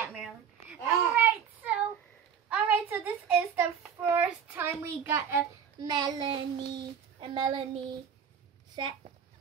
that, Merilyn. Ah. Alright, so alright, so this is the first time we got a Melanie a Melanie set.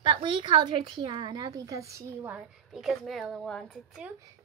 But we called her Tiana because she wanted because Merilyn wanted to.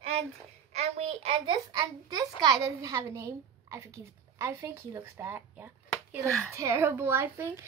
And and we and this and this guy doesn't have a name. I think he's I think he looks bad, yeah. He looks terrible, I think.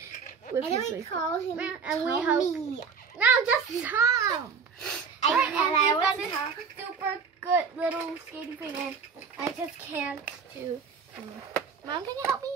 And we call him and we hope Tommy. No, just Tom. I know and that was Tom. super good little skating thing, and I just can't do. Mom, can you help me?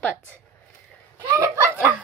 But Try to put uh, that.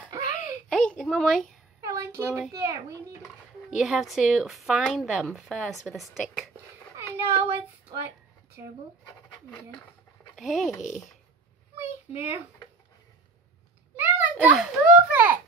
hey, Mama, Caroline, keep Mommy. it there. We need. you have to find them first with a stick. I know it's like terrible. Yeah. Hey. We. Merilyn, don't move it.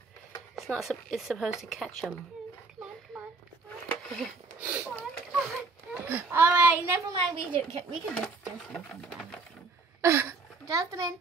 It's not. It's supposed to catch them. Come on, come on. Come on, come on. All right, never mind. We do, can, we can just just move them around. Justin.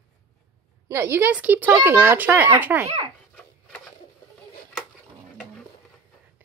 no, you guys keep talking. Here, I'll Mom, try. I'll try. here.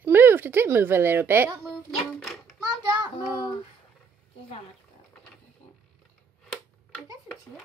Moved. It did move a little bit. Don't move, Mom. Mom, don't move. Oh. There's not much broken. I guess it's here.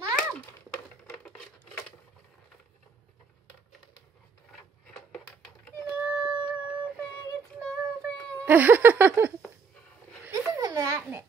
Mom. It's moving, it's moving. This is a magnet,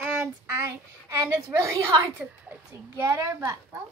and I and it's really hard to put together, but well.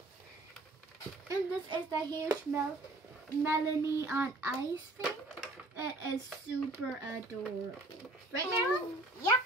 And this is the huge Mel- Melanie on ice thing. It is super adorable, right, Merilyn? Yep.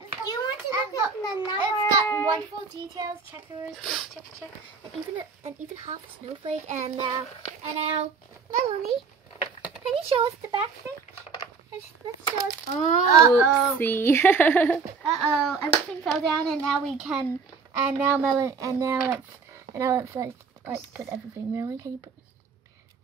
Do you want to look at the number? It's got wonderful details, checkers, check, check, check, and even a, and even half a snowflake. And now, and now, Melanie, can you show us the back thing? Let's, let's show us. Uh-oh. Oopsie. Uh oh, everything fell down, and now we can. And now Melon, and now let's, and now let's like, like put everything. Melanie, can you put?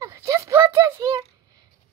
Oh, just put this here.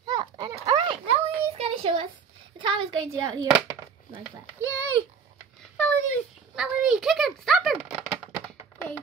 Oh, and, all right, Melanie's gonna show us. And Tom is going to out here like that. Yay! Melanie, Melanie, kick him! Stop him! Yay!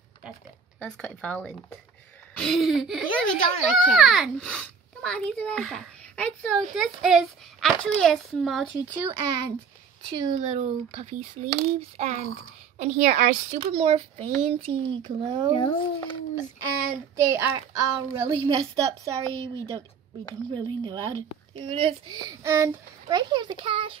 That's good. That's quite violent. You're don't Come like him. on! Come on, he's a nice guy. Right, so this is actually a small tutu and two little puffy sleeves and and here are super more fancy clothes. And they are all really messed up. Sorry, we don't we don't really know how to do this. And right here's the cash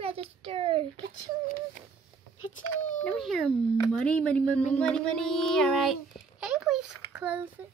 register. Ka-ching! Ka-ching! Over money, money, money, money, money. All right. Can you please close it?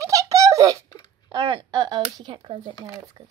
I can't close it. All right. Uh oh, she can't close it. Now it's good.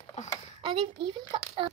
And they've even got a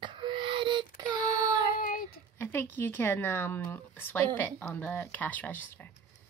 credit card. I think you can um, swipe it on the cash register.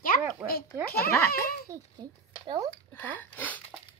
Yep. Where- where- it where? At the back. Really? Okay.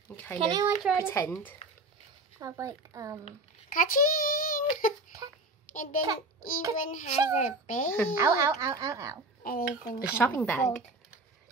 And kind Can of anyone try to pretend. have like um? Ka-ching! and then Ka- even has a bag. Ow! Ow! Ow! Ow! Ow! And even A can shopping bag. fold.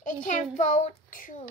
It can fold too.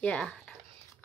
Yeah.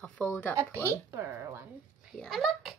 I'll fold up A paper one. Yeah. And look.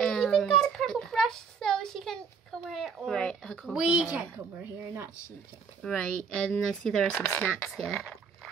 And even got a purple brush so she can comb her hair. Or Right. her comb We can comb her hair, not she can. Right. And I see there are some snacks here.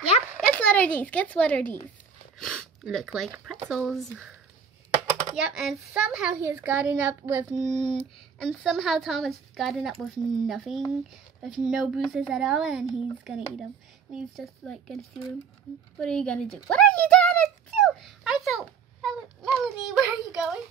Yep. Guess what are these? Guess what are these? Look like pretzels. Yep, and somehow he has gotten up with, and somehow Tom has gotten up with nothing, with no bruises at all, and he's gonna eat them. He's just like gonna steal them. What are you gonna do? What are you gonna do? Alright, so Mel- Melanie, where are you going?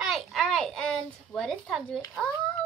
Alright, alright, and what is Tom doing? Oh,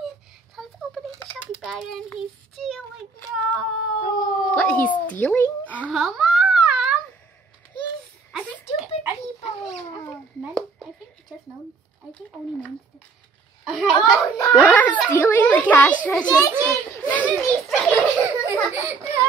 yeah, Tom's opening the shopping bag and he's stealing. No. What? He's stealing? Uh huh, mom. He's. I think stupid people. Men. I think it's just men. I think only men. All right. Oh We're not stealing the cash register. all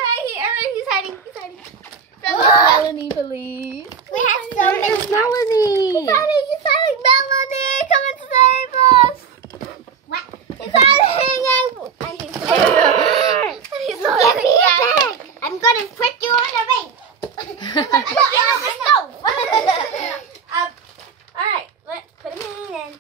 right, he, all right, he's hiding. He's hiding. From Miss Melanie, please. We have so Where many is Melanie? He's hiding. He's hiding. Melanie, come and save us. What? He's hiding. And, and he's and he's Give me a bag. I'm gonna put you on a ring. I'm gonna put you on the stove. Um, all right, let's put him in and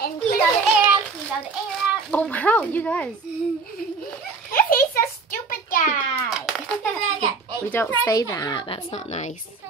And squeeze all the air out. Squeeze all the air out. Oh wow, you guys. Yes, he's a stupid guy. We don't say that. That's not nice. Stupid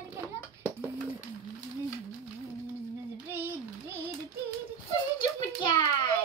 guy.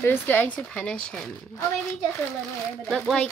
Who's going to punish him? Oh, maybe just a little hair. Look like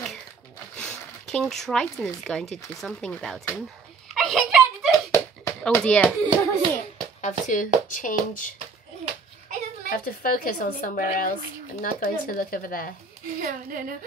King Triton is going to do something about him. I can try to do. Oh dear. Okay. Have to change. I just Have to focus on somewhere else. I'm not going to look over there. No, no, no.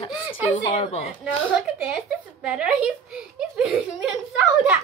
That's too horrible. No, look at this. This is better. He's he's feeding him soda.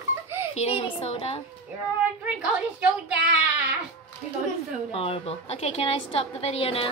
Feeding him soda? Oh, drink all the soda. Drink all the soda. Horrible. Okay, can I stop the video now?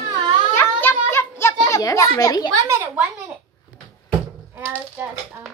Yep, yep, yep, yep, yep. Yes, yep, ready? Yep, One minute, one minute. And now let's just um.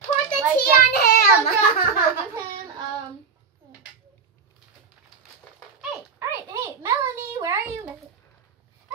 Pour the like tea on him. no, no, give him um. Hey, all right, hey, Melanie, where are you? Melanie?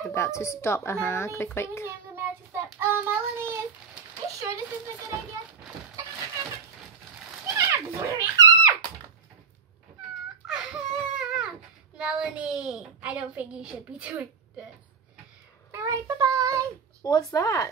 About to stop. Uh huh. Melanie's Quick, quick. him the magic step. Uh, Melanie, is you sure this is a good idea? Melanie, I don't think you should be doing this. All right, bye bye. What's that?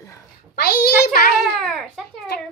Bye. Scepter.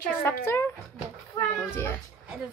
Scepter. Scepter? Right. Oh dear.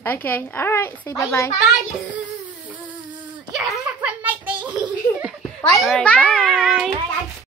Okay. All right. Say bye bye. Bye. You're a lightning. Bye. Right. Bye. Bye.